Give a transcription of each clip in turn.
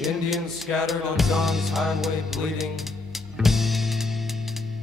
Indians scattered on Dawn's highway bleeding.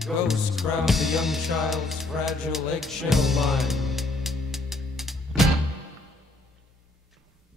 Ghosts crowd the young child's fragile eggshell mind.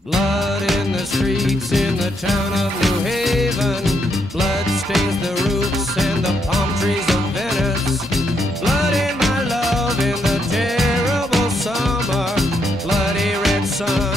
Blood in the streets in the town of New Haven. Blood stains the roofs and the palm trees of Venice. Blood in my love in the terrible summer. Bloody red sun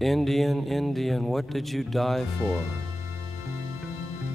Indian, Indian, what did you die for?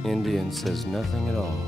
Indian says nothing at all.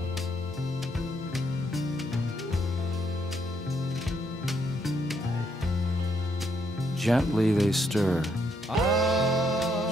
Gently they stir,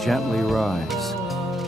gently rise.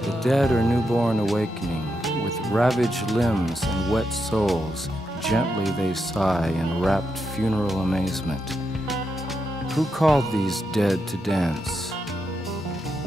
The dead are newborn awakening, with ravaged limbs and wet souls. Gently they sigh in rapt funeral amazement. Who called these dead to dance?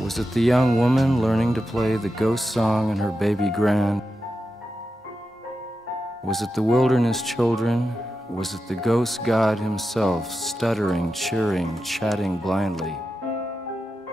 Was it the young woman learning to play the ghost song in her baby grand? Was it the wilderness children? Was it the ghost god himself, stuttering, cheering, chatting blindly?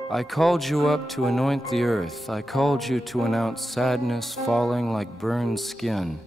I called you up to anoint the earth. I called you to announce sadness falling like burned skin.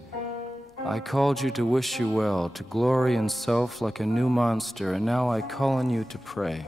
I called you to wish you well, to glory in self like a new monster, and now I call on you to pray.